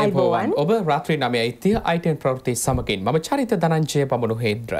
අයිබෝවන් ඔබ රාත්‍රී නමය ඉතිය අයිටන් ප්‍රවෘති සමගින් මම චරිත ධනංජය පමණු හේන්ද්‍ර.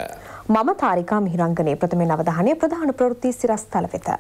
මම තාරිකා මිහිරංගනය ප්‍රථම නවධානය ප්‍රධාන ප්‍රවෘත්ති සිරස්ථල වෙත.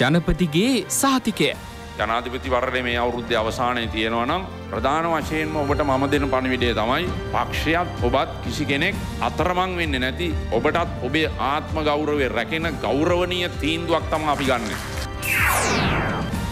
ජනපතිගේ සාතිකය ජනාධිපති වරණය මේ අවුරුද්ධ අවසානය තියෙනවා නම් ප්‍රධාන වශයෙන්ම ඔබට මම දෙන පණවිඩේ තමයි පක්ෂයත් ඔබත් කිසි කෙනෙක් අතරමං වෙන්න නැති ඔබටත් ඔබේ ආත්ම ගෞරවය රැකෙන ගෞරවනීය තීන්දුවක් තම අපි ගන්න.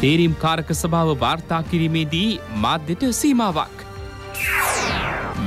තේරීම් කාරක සභාව වාර්තා කිරීමේදී මාධ්‍යට සීමාවක්.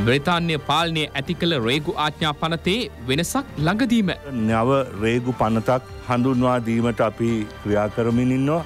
බ්‍රතාන්‍ය පාලනය ඇති කළ රේගු ආඥා පනතේ වෙනසක් ළඟදීම. නව රේගු පනතක් හඳුන්වා දීමට අපි ක්‍රියා කරමින් ඉන්නවා.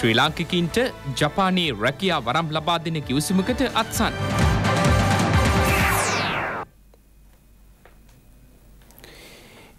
ශ්‍රී ලාංකිකින්ට ජපානයේ රැකියා වරම් ලබා දෙන කිවසුමකට අත්සන්.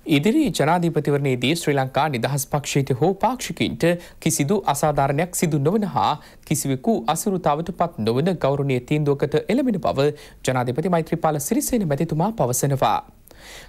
ඉදිරි ජනාධීපතිවරණයේදී ශ්‍රී ලංකා නිදහස් පක්ෂයට හෝ පාක්ෂිකින්ට කිසිදු අසාධාරණයක් සිදු නොවන හා කිසිවෙකු අසුරුතාවට පත් නොවන ගෞරවනය තීන්දුවකට එළඹෙන බව ජනාධිපති මෛත්‍රීපාල සිරිසේන මැතිතුමා පවසනවා.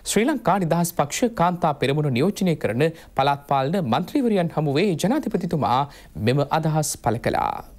ශ්‍රී ලංකා නිදහස් පක්ෂ කාන්තා පෙරමුණ නියෝජනය කරන පළාත් පාලන මන්ත්‍රීවරයන් හමුවේ ජනාධිපතිතුමා මෙම අදහස් පළ කළා.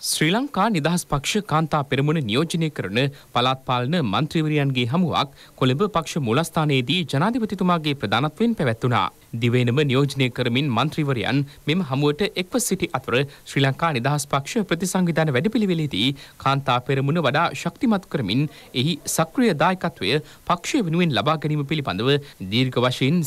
ශ්‍රී ලංකා නිදහස් පක්ෂ කාන්තා පෙරමුණ නියෝජනය කරන පළාත් පාලන මන්ත්‍රීවරයන්ගේ හමුවක් කොළඹ පක්ෂ මූලස්ථානයේදී ජනාධිපතිතුමාගේ ප්‍රධානත්වයෙන් පැවැත්වුණා. දිවයිනම නියෝජනය කරමින් මන්ත්‍රීවරයන් මෙම හමුවට එක්ව සිටි අතර ශ්‍රී ලංකා නිදහස් පක්ෂ ප්‍රතිසංවිධාන වැඩපිළිවෙලේදී කාන්තා පෙරමුණ වඩා ශක්තිමත් කරමින් එහි සක්‍රිය දායකත්වය පක්ෂය වෙනුවෙන් ලබා ගැනීම පිළිබඳව දීර්ඝ වශයෙන්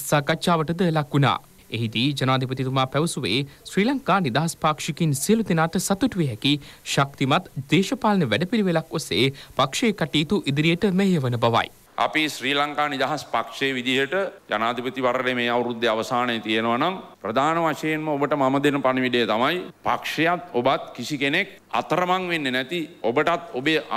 සාකච්ඡාවටද ලක් වුණා. එහිදී ජනාධිපතිතුමා පැවසුවේ ශ්‍රී ලංකා නිදහස් පාක්ෂිකින් සියලු දෙනාට සතුටු විය හැකි ශක්තිමත් දේශපාලන වැඩපිළිවෙලක් ඔස්සේ පක්ෂයේ කටයුතු ඉදිරියට මෙහෙයවන බවයි. අපි ශ්‍රී ලංකා නිදහස් පක්ෂයේ විදිහට ජනාධිපති වරණය මේ අවුරුද්ධ අවසානය තියෙනවා නම් ප්‍රධාන වශයෙන්ම ඔබට මම දෙන පණවිඩේ තමයි පක්ෂයත් ඔබත් කිසි කෙනෙක් අතරමං වෙන්න නැති ඔබටත් ඔබේ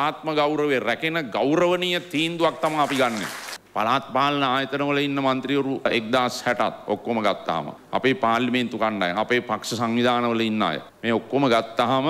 ආත්ම ගෞරවය රැකෙන ගෞරවනීය තීන්දුවක් තම අපි ගන්න. පළාත් පාලන ආයතනවල ඉන්න මන්ත්‍රීවරු එක්දාස් හැටත් ඔක්කොම ගත්තාම. අපේ පාර්ලිමේන්තු කණ්ඩායම් අපේ පක්ෂ සංවිධානවල ඉන්න අය. මේ ඔක්කොම ගත්තහම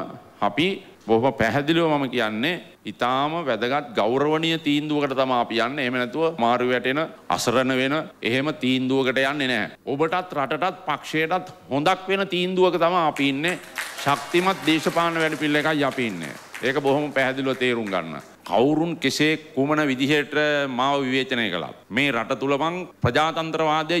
අපි බොහොම පැහැදිලිව මම කියන්නේ ඉතාම වැදගත් ගෞරවනීය තීන්දුවකට තමයි අපි යන්නේ. එහෙම නැතුව මාරු වැටෙන අසරණ වෙන එහෙම තීන්දුවකට යන්නේ නැහැ. ඔබටත් රටටත් පක්ෂයටත් හොඳක් වෙන තීන්දුවක තමයි අපි ඉන්නේ. ශක්තිමත් දේශපාලන වැඩපිළිවෙල එකයි අපි ඉන්නේ. ඒක බොහොම පැහැදිලිව තේරුම් ගන්න. කවුරුන් කෙසේ කුමන විදිහට මාව විවේචනය කළා. මේ රට තුළමං ප්‍රජාතන්ත්‍රවාදය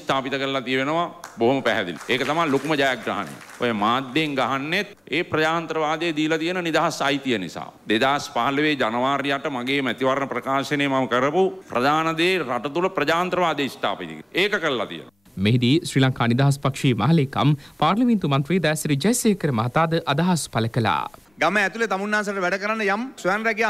ස්ථාපිත කරලා තියෙනවා බොහොම පැහැදිලි. ඒක තමයි ලොකුම ජයග්‍රහණය. ඔය මාධ්‍යයෙන් ගහන්නෙත් ඒ ප්‍රජාන්ත්‍රවාදය දීලා තියෙන නිදහස් අයිතිය නිසා. දෙදස් පහළවේ ජනවාර්යයට මගේ මැතිවරණ ප්‍රකාශනය මම කරපු ප්‍රධානදේ රට තුළ ප්‍රජාන්ත්‍රවාදය ස්ථාපිති. ඒක කරලා තියෙන. මෙහිදී ශ්‍රී ලංකා නිදහස් පක්ෂී මහලේකම් පාර්ලිමින්තු මන්ත්‍රී දැසිරි ජයසේකර මහතාද අදහස් පළ කළා. ගම ඇතුලේ තමුන්නාසලට වැඩ කරන්න යම් ස්වයන් රැකියා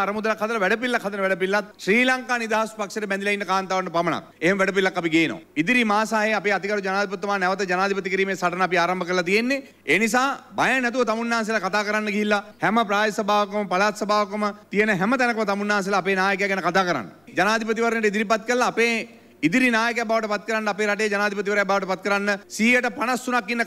අරමුදලක් හදලා වැඩපිළිවෙලක් හදන වැඩපිළිවෙලත් ශ්‍රී ලංකා නිදහස් පක්ෂයට බැඳිලා ඉන්න කාන්තාවන්ට පමණක්. එහෙම වැඩපිළිවෙලක් අපි ගේනවා. ඉදිරි මාසයේ අපේ අතිගරු ජනාධිපතිතුමා නැවත ජනාධිපති කිරීමේ සටන අපි ආරම්භ කරලා තියෙන්නේ. ඒ නිසා බය නැතුව තමුන්නාසලා කතා කරන්න ගිහිල්ලා හැම ප්‍රාය සභාවකම පළාත් සභාවකම තියෙන හැම තැනකම තමුන්නාසලා අපේ නායකයා ගැන කතා කරන්න. ජනාධිපතිවරණයට ඉදිරිපත් කළා අපේ ඉදිරි නායක බවට පත් කරන්න අපේ රටේ ජනාධිපතිවරයා බවට පත් කරන්න 153ක් ඉන්න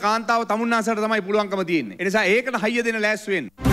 කාන්තාව තමුන්නාසලට තමයි පුළුවන්කම තියෙන්නේ. ඒ නිසා ඒකට හයිය දෙන ලෑස්ති වෙන්න.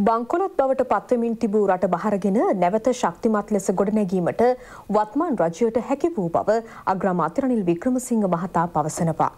බංකොලොත් බවට පත්වමින් තිබූ රට බහරගෙන නැවත ශක්තිමත් ලෙස ගොඩනැගීමට වත්මාන් රජයට හැකි වූ බව අග්‍රාමාත්‍ය රනිල් වික්‍රමසිංහ මහතා පවසනවා.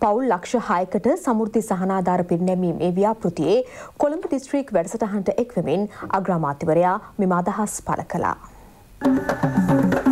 පවුල් ලක්ෂ හයකට සමෘද්ධි සහනාධාර පිරිනැමීම් ඒ ව්‍යාපෘතියේ කොළඹ දිස්ත්‍රික් වැඩසටහනට එක්වමින් අග්‍රාමාත්‍යවරයා මෙම අදහස් පළ කළා.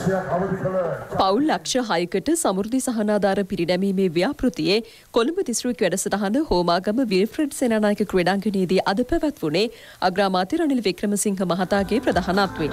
පවුල් ලක්ෂ හයකට සමෘද්ධි සහනාධාර පිරිනැමීමේ ව්‍යාපෘතියේ කොළඹ දිස්ත්‍රික් වැඩසටහන හෝමාගම විල්ෆ්‍රඩ් සේනානායක ක්‍රීඩාංගණයේදී අද පැවැත්වුණේ අග්‍රාමාත්‍ය රනිල් වික්‍රමසිංහ මහතාගේ ප්‍රධානත්වයෙන්.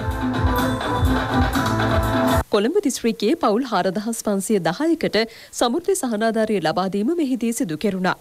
කොළඹ දිස්ත්‍රික්කයේ පවුල් හාරදහස් පන්සිය දහයකට සමෘද්ධි සහනාධාරය ලබාදීම මෙහිදී සිදු කෙරුණා.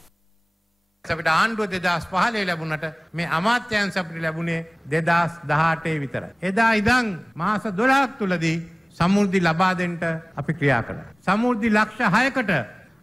අපිට ආණ්ඩුව දෙදස් පහලේ ලැබුණට මේ අමාත්‍යයන් අපිට ලැබුණේ දෙදස් දහටේ විතර. එදා ඉදං මාස දොලාක් තුළදී සමුෘද්ධි ලබාදෙන්ට අපි ක්‍රියා කළ. සමුෘද්ධි ලක්ෂ හයකට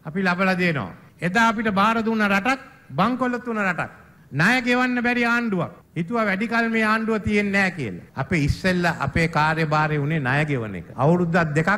අපි ලබල දේනවා. එදා අපිට බාරදුන්න රටක් බංකොල්ලත් වන රටක්. ණය ගෙවන්න බැරි ආණ්ඩුවක්. හිතුවා වැඩි කල මේ ආණ්ඩුව තියෙන්නේ නැහැ කියලා. අපේ ඉස්සෙල්ල අපේ කාර්යභාරය උනේ ණය ගෙවන එක. අවුරුද්දක් දෙකක්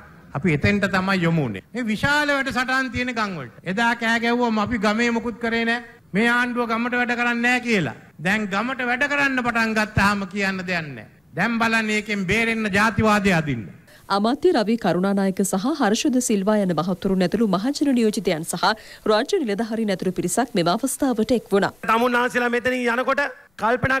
අපි එතෙන්ට තමයි යොමුුණේ. මේ විශාල වැඩ සටහන් තියෙන ගම්වලට. එදා කෑ ගැව්වම අපි ගමේ මුකුත් කරේ නෑ. මේ ආණ්ඩුව ගමට වැඩ කරන්නේ නෑ කියලා. දැන් ගමට වැඩ කරන්න පටන් ගත්තාම කියන්න දෙයක් නෑ. දැන් බලන්න ඒකෙන් බේරෙන්න ජාතිවාදය අදින්න. අමාත්‍ය රවි කරුණානායක සහ හර්ෂද සිල්වා යන මහත්තුරුන් ඇතුළු මහජන නියෝජිතයන් සහ රාජ්‍ය නිලධහරි ඇතුළු පිරිසක් මෙම අවස්ථාවට එක් වුණා. තමුන්නාන්සලා මෙතනින් යනකොට කල්පනා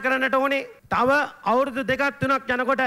කරන්නට ඕනේ තව අවුරුදු දෙකක් තුනක් යනකොට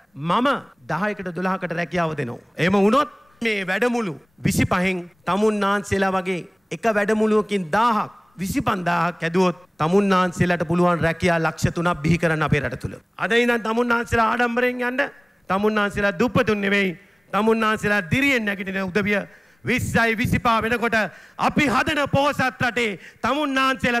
මම දහයකට දුලාහකට රැකියාව දෙනවා. එම වුණොත් මේ වැඩමුළු විසි පහෙන් තමුන්නාන්සේලා වගේ එක වැඩමුළුවකින් දාහක් විසි පන්දාහක් ඇදුවොත් තමුන්නාන්සේලට පුළුවන් රැකයා ලක්ෂ තුනක් බිහි කරන්න අපේ රට තුළ. අද ඉඳන් තමුන්නාන්සේලා ආඩම්බරෙන් යන්න තමුන්නාන්සේලා දුප්පතුන් නෙවෙයි තමුන්නාන්සේලා දිරියෙන් නැගිටින උදවිය විස්සයි විසිපා වෙනකොට අපි හදන පෝසත් රටේ තමුන්නාන්සේල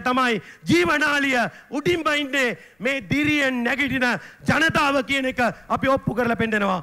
තමයි ජීවනාලිය උඩින්බ ඉන්නේ මේ දිරියෙන් නැගිටින ජනතාව කියන එක අපි ඔප්පු කරලා පෙන්ඩෙනවා.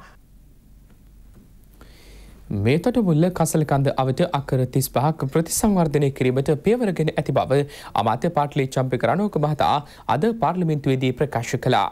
මේතට මුල්ල කසලකන්ද අවට අකර තිස් පහක් ප්‍රතිසංවර්ධනය කිරීමට පියවරගෙන ඇති බව අමාත්‍ය පාටලි චම්පි කරනෝක මහතා අද පාර්ලිමින්තුවේදී ප්‍රකාශ කලා.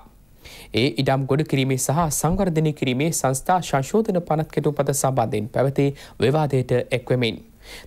ඒ ඉඩම් ගොඩ කිරීමේ සහ සංවර්ධනය කිරීමේ සංස්ථා ශංශෝධන පනත් කෙටු පත සම්බන්ධයෙන් පැවති විවාදයට එක්වමින්.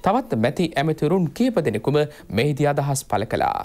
තවත් මැති ඇමතුරුන් කීප දෙනෙකුම මෙහිදී අදහස් පල කලා.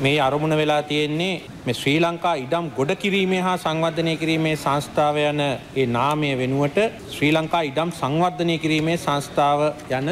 මේ අරමුණ වෙලා තියෙන්නේ මේ ශ්‍රී ලංකා ඉඩම් ගොඩ කිරීමේ හා සංවර්ධනය කිරීමේ සංස්ථාව යන ඒ නාමය වෙනුවට ශ්‍රී ලංකා ඉඩම් සංවර්ධනය කිරීමේ සංස්ථාව යන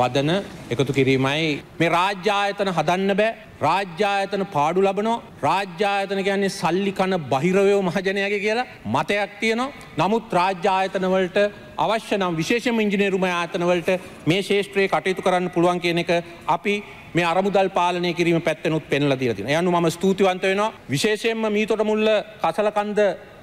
වදන එකතු කිරීමයි. මේ රාජ්‍යායතන හදන්න බෑ. රාජ්‍යායතන පාඩු ලබනෝ රාජ්‍යායතන කියන්නේ සල්ලි කන බහිරවයෝ මහජනයගේ කියලා මතයක් තියෙනවා. නමුත් රාජ්‍යායතනවලට අවශ්‍ය නම් විශේෂම ඉංජිනේරුම ආයතනවලට මේ ශේෂත්‍රයේ කටයුතු කරන්න පුළුවන් කියන එක අපි මේ අරමුදල් පාලනය කිරීම පැත්තනුත් පෙන්ල දිරතින යනු ම ස්තුතිවන්ත වෙනවා. විශේෂයෙන්ම මීතොට මුල්ල කසලකන්ද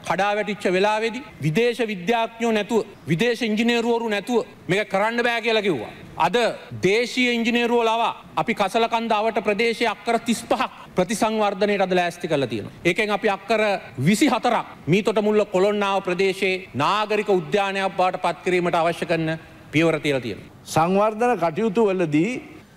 කඩා වැටිච්ච වෙලාවෙදි විදේශ විද්‍යාඥෝ නැතුව විදේශ ඉංජිනේරුවරු නැතුව මේක කරන්න බෑ කියලා කිව්වා. අද දේශීය ඉංජිනේරුව ලවා අපි කසලකන්දාවට ප්‍රදේශය අක්කර තිස් පහක් ප්‍රතිසංවර්ධනයට අද ලෑස්ති කල තියෙන. ඒකෙන් අපි අක්කර විසි හතරක් මීතොට මුල්ල කොළොන්නාව ප්‍රදේශයේ නාගරික උද්‍යානයක් බාට පත්කිරීමට අවශ්‍ය කරන පියවර තියල තියෙන. සංවර්ධන කටයුතු වලදී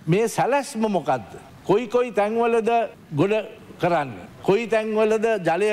මේ සැලැස්ම මොකක්ද. කොයි කොයි තැන්වලද ගොඩ කරන්න. කොයි තැන්වලද ජලය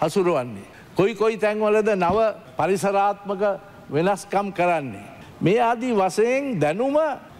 හසුරුවන්නේ. කොයි කොයි තැන්වලද නව පරිසරාත්මක වෙනස්කම් කරන්නේ. මේ ආදී වසයෙන් දැනුම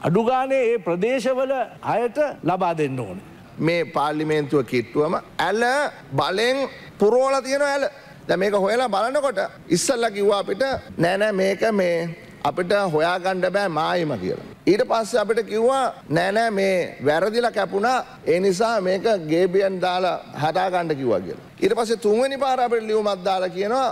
අඩුගානේ ඒ ප්‍රදේශවල අයට ලබා දෙන්න ඕන. මේ පාර්ලිමේන්තුව කිට්ටුවම ඇල්ල බලෙන් පුරෝල තියෙන ඇල දැ මේක හොයලා බලනකොට ඉස්සල්ල කිව්වා අපිට නෑනෑ මේක මේ අපිට හොයාගණ්ඩ බෑ මායිම කියලා. ඊට පස්ස අපිට කිව්වා නෑනෑ මේ වැරදිල කැපුණා ඒ නිසා මේක ගේබියන් දාලා හදාගණ්ඩ කිව්වා කියලා. ඊට පස්සේ තුන්වැනි පාර අපිට ලියුමක් දාලා කියනවා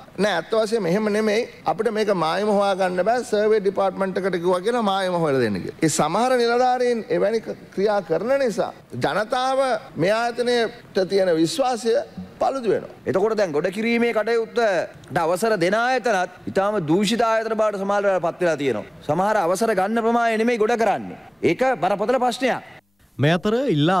නෑ අත්ත වශයෙන් මෙහෙම නෙමෙයි අපිට මේක මායම හොයාගන්න බෑ සර්වේ ඩිපාර්ට්මන්ට් එකට කිව්වා කියලා මායම හොයලා දෙන්න කියලා. ඒ සමහර නිලධාරීන් එවැනි ක්‍රියා කරන නිසා ජනතාව මේ ආයතනයට තියෙන විශ්වාසය පළුදු වෙනවා. එතකොට දැන් ගොඩ කිරීමේ කටයුත්තට අවසර දෙන ආයතනත් ඉතාම දූෂිත ආයතන බවට සමාජ පත් වෙලා තියෙනවා. සමහර අවසර ගන්න ප්‍රමාණය නෙමෙයි ගොඩ කරන්නේ. ඒක බරපතල ප්‍රශ්නයක්. මේ අතර ඉල්ලා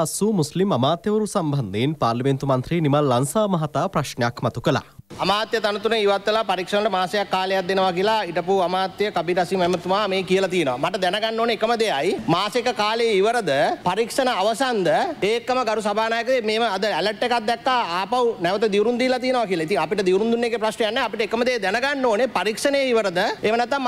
අස්සූ මුස්ලිම් අමාත්‍යවරු සම්බන්ධයෙන් පාර්ලිමේන්තු මන්ත්‍රී නිමල් ලංසා මහතා ප්‍රශ්නයක් මතු කළා. අමාත්‍ය තනතුර ඉවත්ලා පරීක්ෂණට මාසයක් කාලයක් දෙනවා කියලා හිටපු අමාත්‍ය කබිරසි මැමතුමා මේ කියලා තියෙනවා. මට දැනගන්න ඕනේ එකම දෙයයි මාසික කාලේ ඉවරද පරීක්ෂණ අවසන්ද ඒකම ගරු සභානායකගේ මේව අද ඇලර්ට් එකක් දැක්කා ආපහු නැවත දියුරුම් දීලා තියෙනවා කියලා. ඉතින් අපිට දියුරුම් දුන්නේ එකේ ප්‍රශ්නයක් නැහැ. අපිට එකම දේ දැනගන්න ඕනේ පරීක්ෂණයේ ඉවරද එහෙම නැත්නම්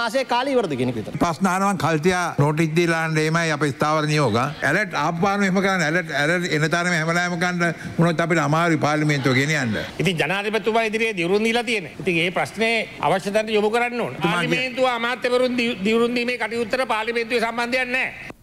මාසයක කාලේ ඉවරද කියන එක විතර. ප්‍රශ්න අහනවා කල්තියා නෝටිස් දීලා යන්න එමය අපේ ස්ථාවර නියෝග. ඇලර්ට් ආප්පාන එහෙම කරන්න ඇලර්ට් ඇලර්ට් එන තරම හැමලාම ගන්න මොනවද අපිට අමාරු පාර්ලිමේන්තුව ගෙනියන්න. ඉතින් ජනාධිපතිතුමා ඉදිරියේ දියුරුම් දීලා තියෙන. ඉතින් ඒ ප්‍රශ්නේ අවශ්‍ය තැනට යොමු කරන්න ඕන. පාර්ලිමේන්තුව අමාත්‍යවරුන් දියුරුම් දීමේ කටයුත්තට පාර්ලිමේන්තුවේ සම්බන්ධයක් නැහැ.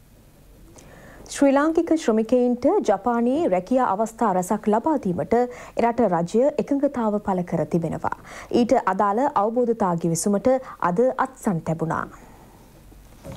ශ්‍රී ලාංකික ශ්‍රමිකයින්ට ජපානයේ රැකියා අවස්ථා රැසක් ලබාදීමට එරට රජය එකඟතාව පළ කර තිබෙනවා. ඊට අදාළ අවබෝධතා ගිවිසුමට අද අත්සන් තැබුණා.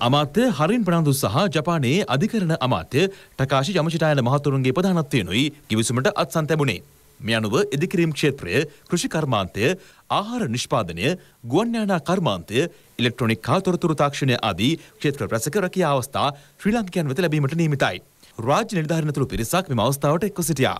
අමාත්‍ය හරින් ප්‍රනාන්දු සහ ජපානයේ අධිකරණ අමාත්‍ය ටකාශි යමචිටායන මහතුරුන්ගේ ප්‍රධානත්වයනුයි කිවිසුමට අත්සන් තැබුණේ. මේ අනුව ඉදිකිරීම් ක්ෂේත්‍රය කෘෂි කර්මාන්තය ආහාර නිෂ්පාදනය ගුවන්යානා කර්මාන්තය ඉලෙක්ට්‍රොනික් කාතොරතුරු තාක්ෂණය ආදී ක්ෂේත්‍ර රැසක රැකියා අවස්ථා ශ්‍රී ලංකයන් වෙත ලැබීමට නියමිතයි. රාජ්‍ය නිලධාරීනතුළු පිරිසක් මෙම අවස්ථාවට එක්ව සිටියා.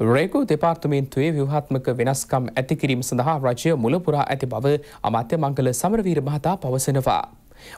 රේගු දෙපාර්තමේන්තුවේ ව්‍යවහාත්මක වෙනස්කම් ඇතිකිරීම සඳහා රජය මුලපුරා ඇති බව අමාත්‍ය මංගල සමරවීර මහතා පවසනවා.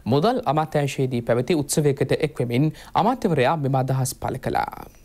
මුදල් අමාත්‍යංශයේදී පැවති උත්සවයකට එක්වෙමින් අමාත්‍යවරයා මෙම අදහස් පළ කළා.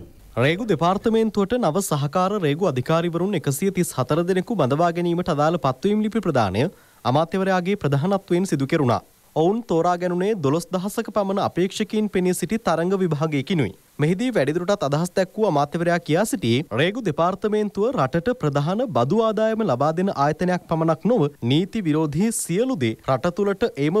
රේගු දෙපාර්තමේන්තුවට නව සහකාර රේගු අධිකාරිවරුන් එකසිය තිස් හතර දෙනෙකු බඳවා ගැනීමට අදාළ පත්වීම් ලිපි ප්‍රදානය අමාත්‍යවරයාගේ ප්‍රධානත්වයෙන් සිදු කෙරුණා. ඔවුන් තෝරා ගැනුනේ දොළොස් දහසක පමණ අපේක්ෂකයින් පෙනී සිටි තරංග විභාගයකිනුයි. මෙහිදී වැඩිදුරටත් අදහස් දැක්වූ අමාත්‍යවරයා කියා සිටියේ රේගු දෙපාර්තමේන්තුව රටට ප්‍රධාන බදු ආදායම ලබා දෙන ආයතනයක් පමණක් නොව නීති විරෝධී සියලු දේ රට තුළට ඒම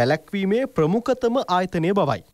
වැළැක්වීමේ ප්‍රමුඛතම ආයතනය බවයි.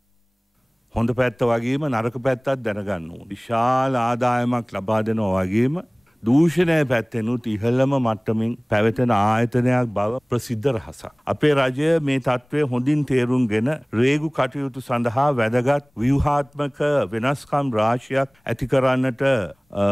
හොඳ පැත්ත වගේම නරක පැත්තත් දැනගන්න ඕන. විශාල ආදායමක් ලබා දෙනවා වගේම දූෂණය පැත්තෙනුත් ඉහළම මට්ටමින් පැවැතෙන ආයතනයක් බව ප්‍රසිද්ධ රහසක්. අපේ රජය මේ තත්ත්වය හොඳින් තේරුම් ගෙන රේගු කටයුතු සඳහා වැදගත් ව්‍යවහාත්මක වෙනස්කම් රාශියක් ඇති කරන්නට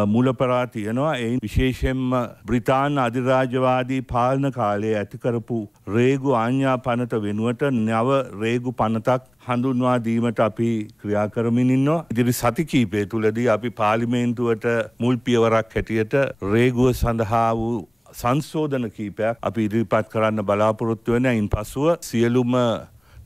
මුලපරා තියෙනවා එයින් විශේෂෙන්ම බ්‍රිතාන් අධිරාජවාදී පාලන කාලයේ ඇතිකරපු රේගු ආඥා පනත වෙනුවට නව රේගු පනතක් හඳුන්වා දීමට අපි ක්‍රියා කරමින් ඉන්නවා. ඉදිරි සති කීපය තුලදී අපි පාර්ලිමේන්තුවට මුල් පියවරක් හැටියට රේගුව සඳහා වූ සංශෝධන කීපයක් අපි ඉදිරිපත් කරන්න බලාපොරොත්තු වෙන ඉන් පසුව සියලුම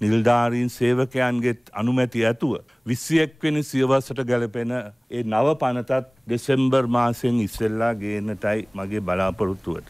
නිල්ධාරීන් සේවකයන්ගේත් අනුමැති ඇතුව විස්සියෙක්වෙනි සියවසට ගැලපෙන ඒ නව පනතත් දෙසෙම්බර් මාසයෙන් ඉස්සෙල්ලා ගේනටයි මගේ බලාපොරොත්තුවට.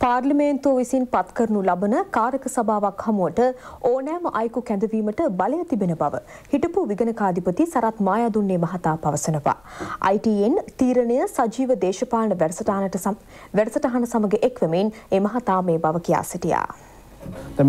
පාර්ලිමේන්තුව විසින් පත් කරනු ලබන කාරක සභාවක් හමුවට ඕනෑම අයෙකු කැඳවීමට බලය තිබෙන බව හිටපු විගණකාධිපති සරත් මායදුන්නේ මහතා පවසනවා. ITN තීරණය සජීව දේශපාලන වැඩසටහනට වැඩසටහන සමග එක්වමින් ඒ මහතා මේ බව කියා සිටියා.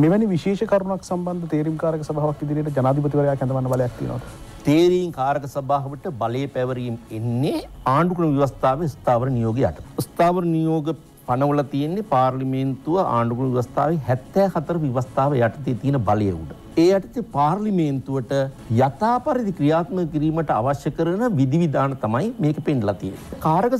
මෙවැනි විශේෂ කරුණක් සම්බන්ධ තේරීම් කාරක සභාවක් ඉදිරියට ජනාධිපතිවරයා කැඳවන්න බලයක් තියෙනවා. තේරීම් කාරක සභාවට බලය පැවරීම් එන්නේ ආණ්ඩුක්‍රම ව්‍යවස්ථාවේ ස්ථාවර නියෝගයට. ස්ථාවර නියෝග පනවල තියෙන්නේ පාර්ලිමේන්තුව ආණ්ඩුක්‍රම ව්‍යවස්ථාවේ 74 ව්‍යවස්ථාව යටතේ තියෙන බලය උඩ. ඒ යටතේ පාර්ලිමේන්තුවට යථා පරිදි ක්‍රියාත්මක කිරීමට අවශ්‍ය කරන විධිවිධාන තමයි මේක පෙන්ලා තියෙන්නේ. කාරක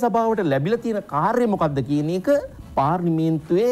සභාවට ලැබිලා තියෙන කාර්යය මොකක්ද කියන එක පාර්ලිමේන්තුවේ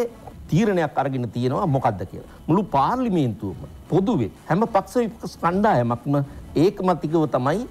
තීරණයක් අරගෙන තියෙනවා මොකක්ද කියලා. මුළු පාර්ලිමේන්තුවම පොදුවේ හැම පක්ෂ විපක්ෂ කණ්ඩායමක්ම ඒකමතිකව තමයි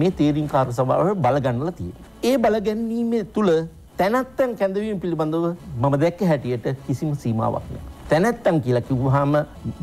මේ තේරීම් සභාවට බලගන්නලා තියෙන්නේ. ඒ බලගැන්වීම තුළ තැනැත්තන් කැඳවීම පිළිබඳව මම දැක්ක හැටියට කිසිම සීමාවක් නෑ. තැනැත්තන් කියලා කිව්වහම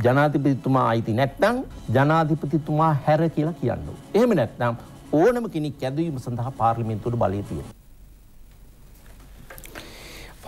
ජනාධිපතිතුමා අයිති නැත්නම් ජනාධිපතිතුමා හැර කියලා කියන්න. එහෙම නැත්නම් ඕනම කෙනෙක් කැඳවීම සඳහා පාර්ලිමේන්තුවට බලය තියෙනවා.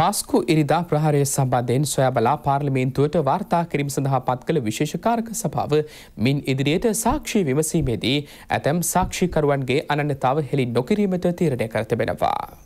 පාස්කු ඉරිදා ප්‍රහාරය සම්බන්ධයෙන් සොයා බලා පාර්ලිමේන්තුවට වාර්තා කිරීම සඳහා පත් කළ විශේෂකාරක සභාව මින් ඉදිරියට සාක්ෂි විමසීමේදී ඇතැම් සාක්ෂිකරුවන්ගේ අනන්‍යතාව හෙළි නොකිරීමට තීරණය කර තිබෙනවා.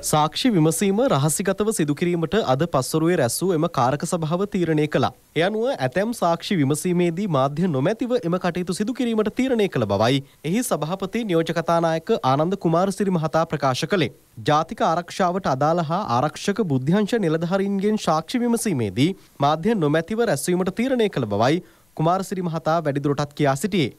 සාක්ෂි විමසීම රහසිගතව සිදුකිරීමට අද පස්වරුවේ රැස්සූ එම කාරක සභාව තීරණය කළා. එය අනුව ඇතැම් සාක්ෂි විමසීමේදී මාධ්‍ය නොමැතිව එම කටයුතු සිදු කිරීමට තීරණය කළ බවයි. එහි සභාපති නියෝජක කතානායක ආනන්ද කුමාරසිරි මහතා ප්‍රකාශ කළේ. ජාතික ආරක්ෂාවට අදාළ හා ආරක්ෂක බුද්ධ්‍යංශ නිලධාරීන්ගෙන් සාක්ෂි විමසීමේදී මාධ්‍ය නොමැතිව රැස්වීමට තීරණය කළ බවයි කුමාරසිරි මහතා වැඩිදුරටත් කියා සිටියේ.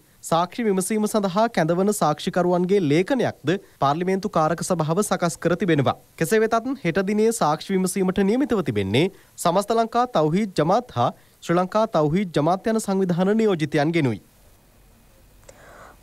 සාක්ෂි විමසීම සඳහා කැඳවන සාක්ෂිකරුවන්ගේ ලේඛනයක්ද පාර්ලිමේන්තු කාරක සභාව සකස් කර තිබෙනවා. කෙසේ වෙතත් හෙට දිනේ සාක්ෂි විමසීමට නියමිතව තිබෙන්නේ සමස්ත ලංකා තවහිද් ජමාත් හා ශ්‍රී ලංකා තවහිද් ජමාත් යන සංවිධාන නියෝජිතයන් ගෙනුයි.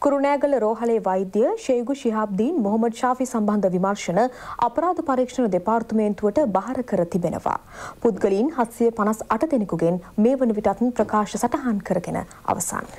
කුරුණෑගල රෝහලේ වෛද්‍ය ෂේගු ශිහාබ්දීන් මොහොමඩ් ශාෆි සම්බන්ධ විමර්ශන අපරාධ පරීක්ෂණ දෙපාර්තමේන්තුවට බහර කර තිබෙනවා. පුද්ගලීන් හත්සිය පනස් අට දෙනෙකුගෙන් මේ වන විටත් ප්‍රකාශ සටහන් කරගෙන අවසන්.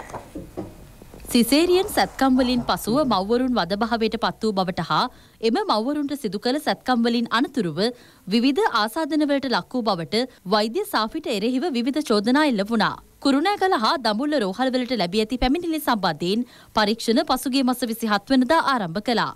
සිසේරියන් සැත්කම්වලින් පසුව මව්වරුන් වදභාවයට පත් වූ බවට හා එම මව්වරුන්ට සිදු කළ සැත්කම්වලින් අනතුරුව විවිධ ආසාධනවලට ලක් වූ බවට වෛද්‍ය සාෆිට එරෙහිව විවිධ චෝදනා එල්ල වුණා. කුරුණෑගල හා දඹුල්ල රෝහල්වලට ලැබී ඇති පැමිණිලි සම්බන්ධයෙන් පරීක්ෂණ පසුගිය මස විසිහත් වනදා ආරම්භ කළා.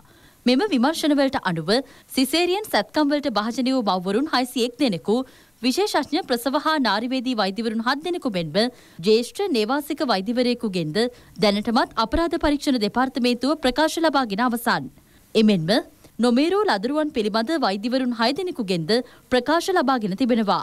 මෙම විමර්ශනවලට අනුව සිසේරියන් සැත්කම්වලට භාජනය වූ මව්වරුන් හයිසියෙක් දෙනෙකු විශේෂඥ ප්‍රසව හා නාරිවේදී වෛද්‍යවරුන් හත් දෙනෙකු මෙන්ම ජ්‍යෙෂ්ඨ නේවාසික වෛද්‍යවරයෙකුගෙන්ද දැනටමත් අපරාධ පරීක්ෂණ දෙපාර්තමේන්තුව ප්‍රකාශ ලබාගෙන අවසන්. එමෙන්ම නොමේරූ ලදරුවන් පිළිබඳ වෛද්‍යවරුන් හය දෙනෙකුගෙන්ද ප්‍රකාශ ලබාගෙන තිබෙනවා.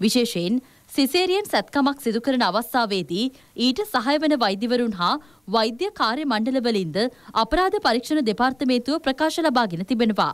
විශේෂයෙන් සිසේරියන් සැත්කමක් සිදු කරන අවස්ථාවේදී ඊට සහය වන වෛද්‍යවරුන් හා වෛද්‍ය කාර්ය මණ්ඩලවලින්ද අපරාධ පරීක්ෂණ දෙපාර්තමේන්තුව ප්‍රකාශ ලබාගෙන තිබෙනවා.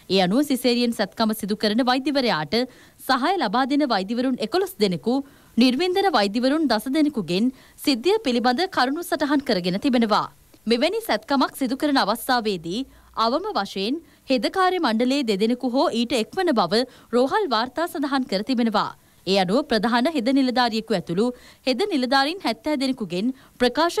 ඒ අනුව සිසේරියන් සත්කම සිදු කරන වෛද්‍යවරයාට සහාය ලබා දෙන වෛද්‍යවරුන් එකොළොස් දෙනෙකු නිර්වින්දන වෛද්‍යවරුන් දස දෙනෙකුගෙන් සිද්ධිය පිළිබඳ කරුණු සටහන් කරගෙන තිබෙනවා. මෙවැනි සැත්කමක් සිදු කරන අවස්ථාවේදී අවම වශයෙන් හෙදකාර්ය මණ්ඩලයේ දෙදෙනෙකු හෝ ඊට එක්වන බව රෝහල් වාර්තා සඳහන් කර තිබෙනවා. ඒ අනුව ප්‍රධාන හෙද නිලධාරියෙකු ඇතුළු හෙද නිලධාරීන් හැත්තෑ දෙනෙකුගෙන් ප්‍රකාශ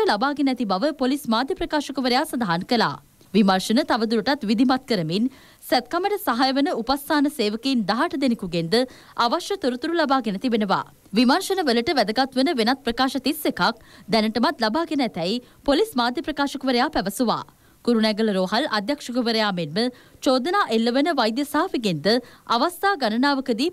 ලබාගෙන ඇති බව පොලිස් මාධ්‍ය ප්‍රකාශකවරයා සඳහන් කළා. විමර්ශන තවදුරටත් විධිමත් කරමින් සැත්කමට සහය වන උපස්ථාන සේවකයින් දහට දෙනෙකුගෙන්ද අවශ්‍ය තොරතුරු ලබාගෙන තිබෙනවා. විමර්ශන වලට වැදගත් වන වෙනත් ප්‍රකාශ තිස් එකක් දැනටමත් ලබාගෙන ඇතැයි පොලිස් මාධ්‍ය ප්‍රකාශකවරයා පැවසුවා. කුරුණැගල රෝහල් අධ්‍යක්ෂකවරයා මෙන්ම චෝදනා එල්ලවන වෛද්‍ය සාෆිගෙන්ද අවස්ථා ගණනාවකදී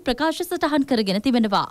ප්‍රකාශ සටහන් කරගෙන තිබෙනවා.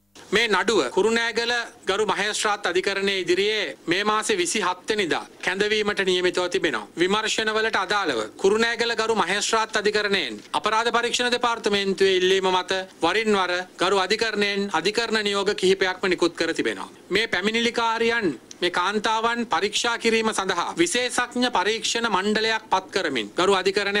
මේ නඩුව කුරුණෑගල ගරු මහේස්ත්‍රාත් අධිකරණය ඉදිරියේ මේ මාසේ විසි හත්තනිදා කැඳවීමට නියමිතව තිබෙනවා. විමර්ශනවලට අදාළව කුරුණෑගල ගරු මහේස්ත්‍රාත් අධිකරණයෙන් අපරාධ පරීක්ෂණ දෙපාර්තමේන්තුවේ ඉල්ලීම මත වරින් වර ගරු අධිකරණයෙන් අධිකරණ නියෝග කිහිපයක්ම නිකුත් කර තිබෙනවා. මේ පැමිණිලිකාරියන් මේ කාන්තාවන් පරීක්ෂා කිරීම සඳහා විශේෂඥ පරීක්ෂණ මණ්ඩලයක් පත් කරමින් ගරු අධිකරණය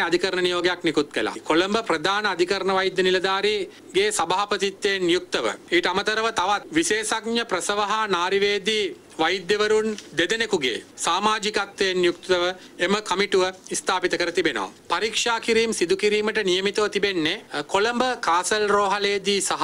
අධිකරණ නියෝගයක් නිකුත් කළා. කොළඹ ප්‍රධාන අධිකරණ වෛද්‍ය නිලධාරීගේ සභාපතිත්වයෙන් යුක්තව ඊට අමතරව තවත් විශේෂඥ ප්‍රසව හා නාරිවේදී වෛද්‍යවරුන් දෙදෙනෙකුගේ සාමාජිකත්වයෙන් යුක්තව එම කමිටුව ස්ථාපිත කර තිබෙනවා. පරීක්ෂා කිරීම සිදු කිරීමට නියමිතව තිබෙන්නේ කොළඹ කාසල් රෝහලේදී සහ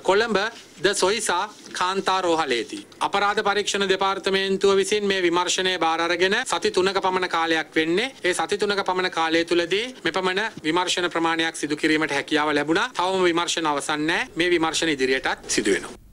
කොළඹ ද සොයිසා කාන්තා රෝහලේදී. අපරාධ පරීක්ෂණ දෙපාර්තමේන්තුව විසින් මේ විමර්ශනය බාරගෙන සති තුනක පමණ කාලයක් වෙන්නේ ඒ සති තුනක පමණ කාලය තුළදී මෙපමණ විමර්ශන ප්‍රමාණයක් සිදු කිරීමට හැකියාව ලැබුණා තවම විමර්ශන අවසන් නැහැ මේ විමර්ශන ඉදිරියටත් සිදුවෙනවා.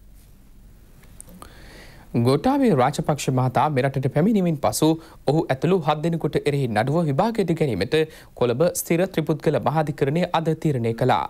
ගෝටාවේ රාජපක්ෂ මහතා මෙරටට පැමිණීමෙන් පසු ඔහු ඇතුළු හත් දෙනෙකුට එරෙහි නඩුව විභාගයට ගැනීමට කොළඹ ස්ථිර ත්‍රිපුද්ගල මහාධිකරණය අද තීරණය කළා.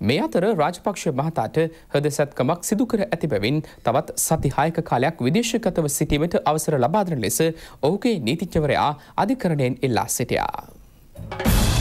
මේ අතර රාජපක්ෂ මහතාට හදසැත්කමක් සිදුකර ඇති බැවින් තවත් සතිහායක කාලයක් විදේශගතව සිටීමට අවසර ලබාදන ලෙස ඔහුගේ නීතිච්චවරයා අධිකරණයෙන් ඉල්ලා සිටියා.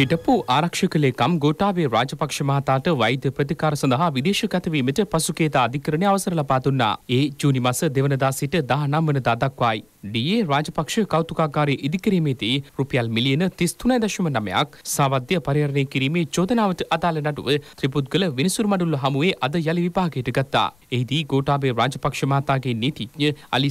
හිටපු ආරක්ෂක ලේකම් ගෝටාවේ රාජපක්ෂ මහතාට වෛද්‍ය ප්‍රතිකාර සඳහා විදේශගතවීමට පසුකේතා අධිකරණය අවසර ලබා දුන්නා. ඒ ජූනි මස දෙවනදා සිට 19 වනදා දක්වායි. ඩීඒ රාජපක්ෂ කෞතුකාකාරය ඉදිකිරීමේදී රුපියල් මිලියන 33.9ක් සාවද්‍ය පරිහරණය කිරීමේ චෝදනාවට අදාළ නඩුව ත්‍රිපුද්ගල විනිසුරු මඩුල්ල හමුවේ අද යලි විභාගයට ගත්තා. එහිදී ගෝඨාභය රාජපක්ෂ මහතාගේ නීතිඥ අලි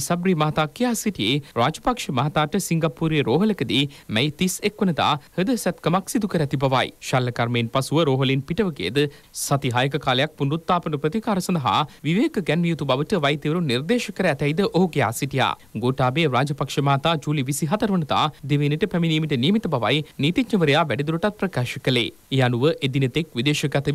සබ්රි මහතා කියා සිටියේ රාජපක්ෂ මහතාට සිංගප්පූරුවේ රෝහලකදී මැයි 31 වනදා හෘද සැත්කමක් සිදු කර ඇති බවයි. ශල්ල කර්මයෙන් පසුව රෝහලින් පිටවගේද සති 6ක කාලයක් පුනරුත්ථාපන ප්‍රතිකාර සඳහා විවේක ගැන්විය යුතු බවට වෛද්‍යවරු නිර්දේශ කර ඇතැයිද ඔහු කියා සිටියා. ගෝඨාභය සභාවේ රාජපක්ෂ මහතා ජූලි 24 වනදා දෙවයිනට පැමිණීමට නියමිත බවයි නීතිඥවරයා වැඩිදුරටත් ප්‍රකාශ කළේ. ඒ අනුව එදිනෙතෙක් විදේශගත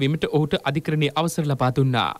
වීමට ඔහුට අධිකරණයේ අවසර ලබා දුන්නා.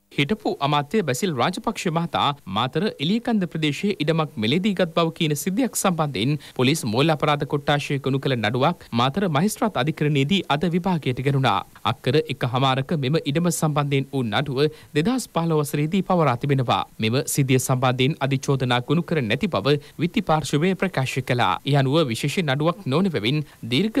හිටපු අමාත්‍ය බැසිල් රාජපක්ෂ මහතා මාතර එලියකන්ද ප්‍රදේශයේ ඉඩමක් මෙලෙදීගත් බව කියන සිද්ධියක් සම්බන්ධයෙන් පොලිස් මූල්‍ය අපරාධ කොට්ටාශය ගොනු කළ නඩුවක් මාතර මහිස්ත්‍රාත් අධිකරණයේදී අද විභාගයට ගෙනුණා. අක්කර එක හමාරක මෙම ඉඩම සම්බන්ධයෙන් වූ නඩුව දෙදහස් පහළ වසරේදී පවරා තිබෙනවා. මෙම සිද්ධිය සම්බන්ධයෙන් අධිචෝදනා ගොනු කර නැති බව විත්ති පාර්ශවය ප්‍රකාශ කළා. ඒ අනුව විශේෂ නඩුවක් නොවන බැවින් දීර්ඝ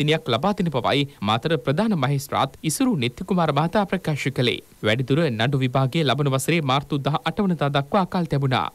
දිනයක් ලබා දෙන බවයි මාතර ප්‍රධාන මහිස්ත්‍රාත් ඉසුරු නෙත්තිකුමාර මහතා ප්‍රකාශ කළේ. වැඩිදුර නඩු විභාග විභාගයේ ලබන වසරේ මාර්තු 18 වනදා දක්වා කල් තැබුණා.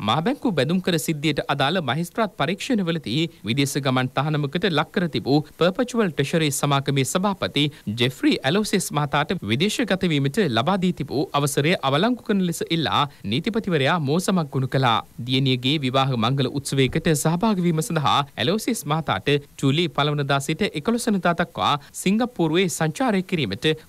මහබැංකු බැදුම් කර සිද්ධියට අදාළ මහිස්ත්‍රාත් පරීක්ෂණවලදී විදේශ ගමන් තහනමකට ලක්කර තිබූ පර්පචුවල් ටෙෂරි සමාගමේ සභාපති ජෙෆ්‍රි ඇලෝසිස් මහතාට විදේශගත වීමට ලබා දී තිබූ අවසරය අවලංගු කරන ලෙස ඉල්ලා නීතිපතිවරයා මෝසමක් ගුණ කළා. දියණියගේ විවාහ මංගල උත්සවයකට සහභාගී වීම සඳහා ඇලෝසිස් මහතාට ජූලි පළවනදා සිට 11 වෙනිදා දක්වා සිංගප්පූරුවේ සංචාරය කිරීමට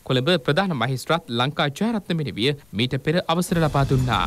කොළඹ ප්‍රධාන මහිස්ත්‍රාත් ලංකා ජයරත්න මෙනිවිය මීට පෙර අවසර ලබා දුන්නා.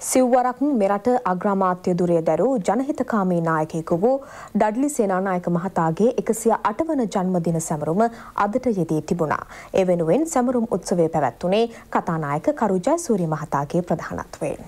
සිව්වරක් මෙරට අග්‍රාමාත්‍ය දුරය දැරූ ජනහිතකාමී නායකයෙකු වූ ඩඩ්ලි සේනානායක මහතාගේ එකසිය අටවන ජන්මදින සැමරුම අදට යෙදී තිබුණා. ඒ වෙනුවෙන් සැමරුම් උත්සවය පැවැත්වුණේ කතානායක කරු ජයසූරිය මහතාගේ ප්‍රධානත්වයෙන්.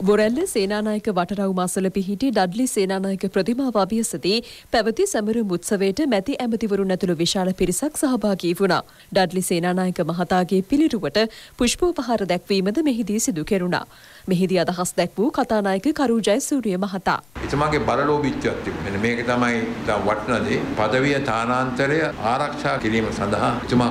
බොරැල්ල සේනානායක වටරව් මාසල පිහිටි ඩඩ්ලි සේනානායක ප්‍රතිමාව අභියසදී පැවති සැමරුම් උත්සවයට මැති ඇමතිවරුන් ඇතුළු විශාල පිරිසක් සහභාගී වුණා. ඩඩ්ලි සේනානායක මහතාගේ පිළිරුවට පුෂ්පෝපහාර දැක්වීමද මෙහිදී සිදු කෙරුණා. මෙහිදී අදහස් දැක් වූ කතානායක කරු ජයසූරිය මහතා. එතුමාගේ බලලෝභීත්වයක් තිබුණා. මෙන්න මේක තමයි ඉතාම වටින දේ. පදවිය තානාන්තරය ආරක්ෂා කිරීම සඳහා එතුමා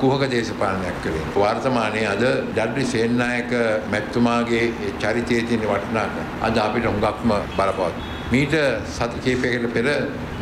කුහක දේශපාලනයක් කළේ. වර්තමානයේ අද ඩඩ්ලි සේනානායක මැතිතුමාගේ චරිතයේ තියෙන වටිනාකම අද අපිට හුඟක්ම බලපවත්. මීට සති කිහිපයකට පෙර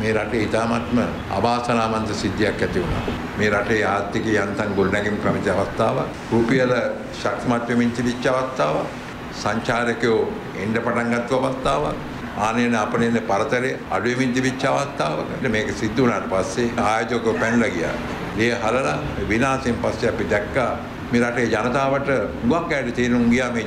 මේ රටේ ඉතාමත්ම අවාසනාවන්ත සිද්ධියක් ඇති වුණා. මේ රටේ ආර්ථික යන්තම් ගොඩනැගීම් ක්‍රමිත අවස්ථාවක්, රුපියල ශක්තිමත් වෙමින් තිබිච්ච අවස්ථාවක්, සංචාරකයෝ එන්න පටන් ගත්ත අවස්ථාවක්, ආනයන අපනයන පරතරය අඩුවෙමින් තිබිච්ච අවස්ථාවක මේක සිද්ධ වුණාට පස්සේ ආයෝජකව පැනලා ගියා. ලේ හලලා විනාශයෙන් පස්සේ අපි දැක්කා මේ රටේ ජනතාවට හුඟක් අයට තේරුම් ගියා මේ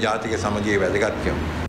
ජාතික සමගියේ වැදගත්කම.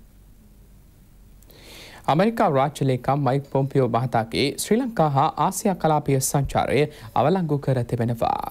අමරිකා රාජ්‍ය ලේකම් මයික් පොම්පියෝ මහතාගේ ශ්‍රී ලංකා හා ආසියා කලාපය සංචාරය අවලංගු කර තිබෙනවා.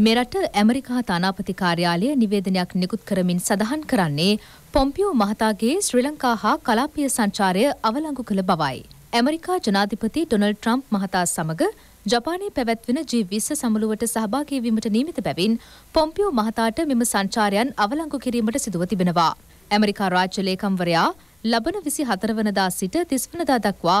මෙරට ඇමරිකා තානාපති කාර්යාලය නිවේදනයක් නිකුත් කරමින් සඳහන් කරන්නේ පොම්පියෝ මහතාගේ ශ්‍රී ලංකා හා කලාපිය සංචාරය අවලංගු කළ බවයි. ඇමරිකා ජනාධිපති ඩොනල් ට්‍රම්ප් මහතා සමග ජපානයේ පැවැත්වෙන G20 සමුළුවට සහභාගී වීමට නියමිත බැවින් පොම්පියෝ මහතාට මෙම සංචාරයන් අවලංගු කිරීමට සිදුව තිබෙනවා. ඇමරිකා රාජ්‍ය ලේකම්වරයා ලබන විසි හතරවනදා සිට තිස්වනදා දක්වා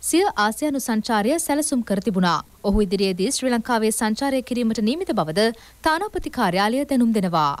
සිය ආසියානු සංචාරය සැලසුම් කර තිබුණා. ඔහු ඉදිරියේදී ශ්‍රී ලංකාවේ සංචාරය කිරීමට නීමිත බවද තානාපති කාර්යාලය දැනුම් දෙනවා.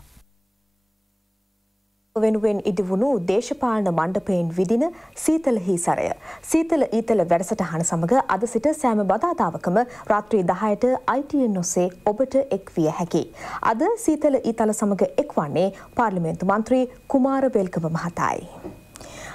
වෙනුවෙන් ඉදිවුණු දේශපාලන මණ්ඩපයෙන් විදින සීතල හීසරය. සීතල ඊතල වැඩසටහන සමග අද සිට සෑම බදාතාවකම රාත්‍රී දහයට ITN ඔස්සේ ඔබට එක් විය හැකි. අද සීතල ඊතල සමග එක්වන්නේ පාර්ලිමේන්තු මන්ත්‍රී කුමාර වෙල්කම මහතායි.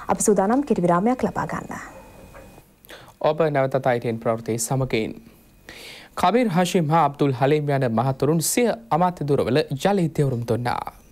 අපි සූදානම් කෙටි විරාමයක් ලබා ගන්න. ඔබ නැවතත් අයිටෙන් ප්‍රවෘති සමගින්. කබිර් හශිම් හා අබ්දුල් හලීම් යන මහතුරුන් සිය අමාත්‍ය දුරවල ජලී තෙවරුම් දුන්නා.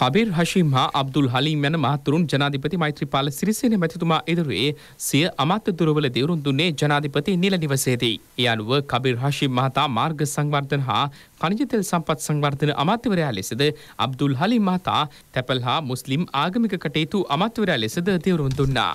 කබිර් හශිම් හා අබ්දුල් හලීම් යන මහතුරුන් ජනාධිපති මෛත්‍රීපාල සිරිසේන මැතිතුමා ඉදිරියේ සිය අමාත්‍ය දුරවල දෙවරුම් දුන්නේ ජනාධිපති නිල නිවසේදී. ඒ අනුව කබිර් හශිම් මහතා මාර්ග සංවර්ධන හා khනිජ තෙල් සම්පත් සංවර්ධන අමාත්‍යවරයා ලෙසද අබ්දුල් හලීම් මහතා තැපල් හා මුස්ලිම් ආගමික කටයුතු අමාත්‍යවරයා ලෙසද දෙවරුම් දුන්නා.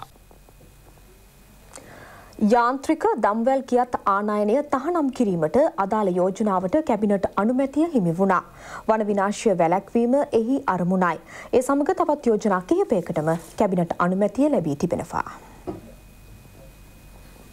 යාන්ත්‍රික දම්වැල් කියත් ආනායනය තහනම් කිරීමට අදාළ යෝජනාවට කැබිනට අනුමැතිය හිමි වුණා. වන විනාශය වැළැක්වීම එහි අරමුණයි. ඒ සමග තවත් යෝජනා කිහිපයකටම කැබිනට අනුමැතිය ලැබී තිබෙනවා.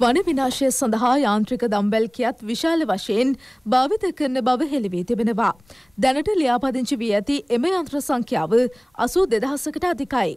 වන විනාශය සඳහා යාන්ත්‍රික දම්බැල් කියත් විශාල වශයෙන් භාවිත කරන බව හෙළිවී තිබෙනවා. දැනට ලියාපදිංචි වී ඇති එම යන්ත්‍ර සංඛ්‍යාව අසූ දෙදහසකට අධිකයි.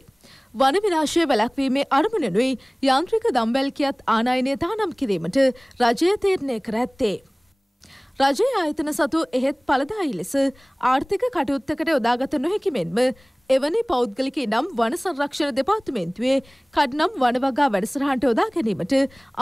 වන විනාශය වැළැක්වීමේ අරමුණනුයි යාන්ත්‍රික දම්බැල් කියත් ආනයනය තහනම් කිරීමට රජය තීරණය කර ඇත්තේ. රජයේ ආයතන සතු එහෙත් පලදායි ලෙස ආර්ථික කටයුත්තකට යොදාගත නොහැකි මෙන්ම එවැනි පෞද්ගලික ඉනම් වන සංරක්ෂණ දෙපාර්තමේන්තුවේ කඩනම් වනවගා වැඩසටහනට යොදා ගැනීමට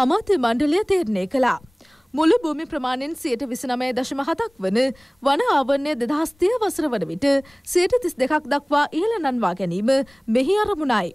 අමාත්‍ය මණ්ඩලය තීරණය කළා. මුළු භූමි ප්‍රමාණයෙන් සියයට විසිනමය දශම හතක් වන වන ආවරණය දෙදහස්තිය වසර වන විට සියයට තිස් දෙකක් දක්වා ඉහළ නන්වා ගැනීම මෙහි අරමුණයි.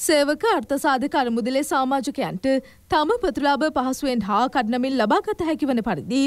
සේවක අර්ථසාධක අරමුදලේ සාමාජිකයන්ට තම ප්‍රතිලාභ පහසුවෙන් හා කඩනමින් ලබාගත හැකි වන පරිදි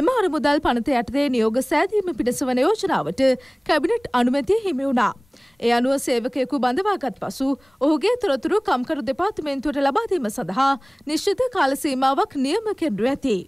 එම අරමුදල් පනත යටතේ නියෝග සෑදීම පිණිස වන යෝජනාවට කැබිනට් අනුමැතිය හිමි වුණා. ඒ අනුව සේවකයෙකු බඳවාගත් පසු ඔහුගේ තොරතුරු කම්කරු දෙපාර්තමේන්තුවට ලබාදීම සඳහා නිශ්චිත කාල සීමාවක් නියම කෙරෙනු ඇති.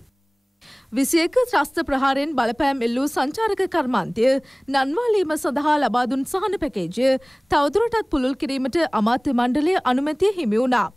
විසියක ත්‍රස්ත ප්‍රහාරයෙන් බලපෑම් එල්ලූ සංචාරක කර්මාන්තය නන්වාලීම සඳහා ලබාදුන් සහන පැකේජය තවදුරටත් පුළුල් කිරීමට අමාත්‍ය මණ්ඩලය අනුමැතිය හිමි වුණා.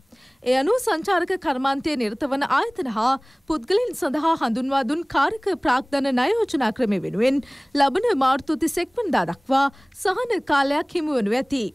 එය අනුව සංචාරක කර්මාන්තය නිරත වන ආයතන හා පුද්ගලින් සඳහා හඳුන්වා දුන් කාරක ප්‍රාග්ධන නයෝජනා ක්‍රමය වෙනුවෙන් ලබන මාර්තු තිසෙක්වන්දා දක්වා සහන කාලයක් හිමුවනු ඇති.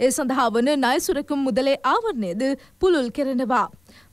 ඒ සඳහා වන නයසුරකුම් මුදලේ ආවරණයද පුළුල් කෙරෙනවා.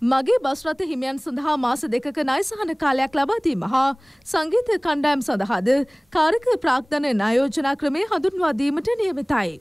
මගේ බස්රථ හිමියන් සඳහා මාස දෙකක නයසහන කාලයක් ලබාදීම හා සංගීත කණ්ඩායම් සඳහාද කාරක ප්‍රාග්ධන නයෝජනා ක්‍රමය හඳුන්වාදීමට නියමිතයි.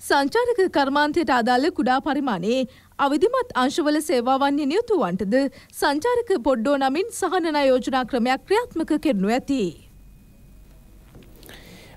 සංචාරක කර්මාන්තයට අදාළ කුඩා පරිමාණයේ අවිධිමත් අංශවල සේවාවන්ය නියුතුවන්ටද සංචාරක පොඩ්ඩෝ නමින් සහනන යෝජනා ක්‍රමයක් ක්‍රියාත්මක කරනු ඇති.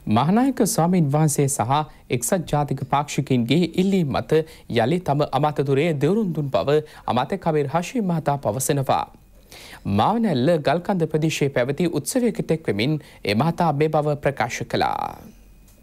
මහනායක ස්වාමීන් වහන්සේ සහ එක්සත් ජාතික පාක්ෂිකින්ගේ ඉල්ලීම් මත යළි තම අමතතුරේ දෙවරුන් දුන් බව අමත කවිර් හශී මහතා පවසනවා. මාවනැල්ල ගල්කන්ද ප්‍රදේශයේ පැවති උත්සවයකට එක්වෙමින් එමහතා මේ බව ප්‍රකාශ කළා.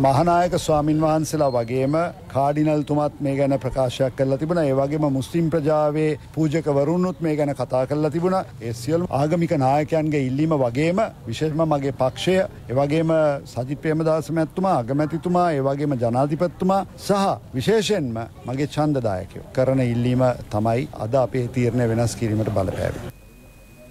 මහනායක ස්වාමින් වහන්සේලා වගේම කාඩිනල්තුමත් මේ ගැන ප්‍රකාශයක් කරලා තිබුණ ඒ වගේම මුස්ලිම් ප්‍රජාවේ පූජකවරුන්නුත් මේ ගැන කතා කරලා තිබුණ ඒ සියලු ආගමික නායකයන්ගේ ඉල්ලීම වගේම විශේෂම මගේ පක්ෂය එවගේම සජිත් ප්‍රේමදාස මැතිතුමා අගමැතිතුමා ඒ වගේම ජනාධිපතිතුමා සහ විශේෂයෙන්ම මගේ ඡන්දදායකයෝ කරන ඉල්ලීම තමයි අද අපේ තීරණය වෙනස් කිරීමට බලපෑවේ.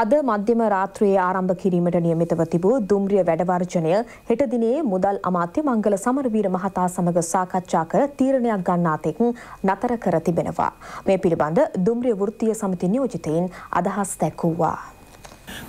අද මධ්‍යම රාත්‍රයේ ආරම්භ කිරීමට නියමිතව තිබූ දුම්රිය වැඩවර්ජනය හෙට දිනේ මුදල් අමාත්‍ය මංගල සමරවීර මහතා සමග සාකච්ඡා කර තීරණයක් ගන්නාතෙක් නතර කර තිබෙනවා. මේ පිළිබඳ දුම්රිය වෘත්තීය සමිති නියෝජිතයින් අදහස් දැක්වුවා.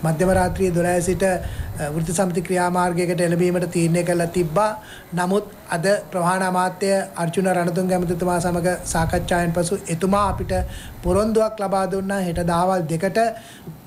මධ්‍යම රාත්‍රියේ 12 සිට වෘත්ති සමිති ක්‍රියාමාර්ගයකට එළඹීමට තීරණය කළා තිබ්බා. නමුත් අද ප්‍රවාහන අමාත්‍ය අර්ජුන රණතුංග ඇමතිතුමා සමග සාකච්ඡාවෙන් පසු එතුමා අපිට පොරොන්දුවක් ලබා දුන්නා. හෙට දහවල් දෙකට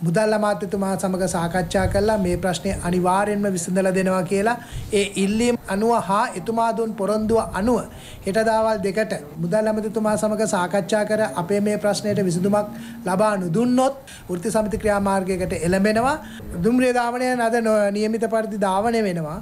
මුදල් අමාත්‍යතුමා සමග සාකච්ඡා කළා. මේ ප්‍රශ්නේ අනිවාර්යෙන්ම විසඳලා දෙනවා කියලා. ඒ ඉල්ලීම් අනුව හා එතුමා දුන් පොරොන්දුව අනුව හෙට දහවල් දෙකට මුදල් ඇමතිතුමා සමග සාකච්ඡා කර අපේ මේ ප්‍රශ්නයට විසඳුමක් ලබා නුදුන්නොත් වෘත්ති සමිති ක්‍රියාමාර්ගයකට එළඹෙනවා. දුම්රිය ධාවනය අද නියමිත පරිදි ධාවනය වෙනවා.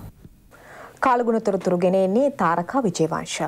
කාලගුණ තොරතුරු ගෙන එන්නේ තාරකා විජේවංශ.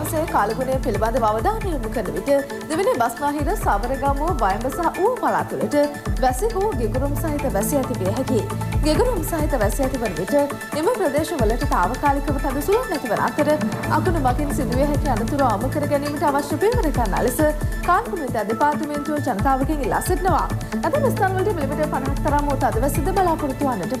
හෙට දවසේ කාලගුණය පිළිබඳ අවධානය යොමු කරන විට දෙවැනි බස්නාහිර සවරගමුව වයඹ සහ ඌව පළාතුලට වැසි හෝ ගෙගුරුම් සහිත වැසි ඇති විය හැකියි. ගෙගුරුම් සහිත වැසි ඇති වන විට එම ප්‍රදේශවලට తాවකාලිකව තද සුළං ඇතිවන අතර අකුණු මගින් සිදුවිය හැකි අනතුරු අවම කර ගැනීමට අවශ්‍ය පියවර ගන්නා ලෙස කාර්මික දෙපාර්තමේන්තුව ජනතාවගෙන් ඉල්ලා සිටිනවා. ඇතැම් ස්ථානවලට මිලිමීටර් 50ක් තරම් වූ තද වැසිද බලාපොරොත්තු වන්නට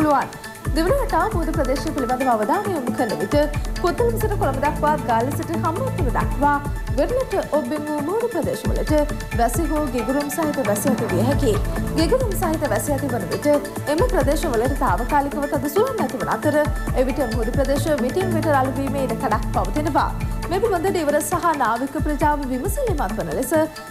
පුළුවන්. දෙවනට මුද ප්‍රදේශ පිළිබඳව අවධානය යොමු කරන විට කොත්තලම සිට කොළඹ දක්වාත් ගාල්ල සිට හම්බන්තොට දක්වා වෙරළට ඔබ්බෙන් වූ මූද ප්‍රදේශවලට වැසි හෝ ගෙගුරුම් සහිත වැසි ඇති විය හැකි. ගෙගුරුම් සහිත වැසි ඇති වන විට එම ප්‍රදේශවලට තාවකාලිකව තද සුළං ඇතිවන අතර එවිට මුහුදු ප්‍රදේශ විටින් විට රළුවීමේ ඉඩ කඩක් පවතිනවා. මේ පිළිබඳ ඩිවර සහ නාවික ප්‍රජාව විමසීමත් වන ලෙස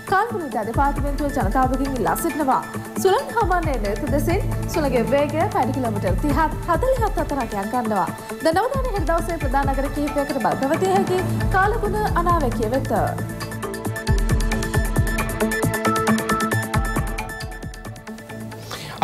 කාල්ගුණ දෙපාර්තමේන්තුව ජනතාවගෙන් ඉල්ලා සිටිනවා. සුළං හමන්නේ නිර්ත දෙසින් සුළගේ වේගය පැඩි කිලෝමීටර් 30ත් 47ත් අතරක් යන්ගන්නවා. ද නවදාන හෙට දවසේ ප්‍රධාන නගර කිහිපයකට බල පැවතිය හැකි කාලගුණ අනාවැකිය වෙත.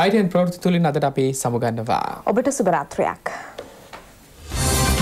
අයිටන් ප්‍රවෘති තුළින් අදට අපේ සමුගන්නවා. ඔබට සුභරාත්‍රයක්.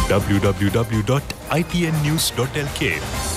www.ipnnews.lk.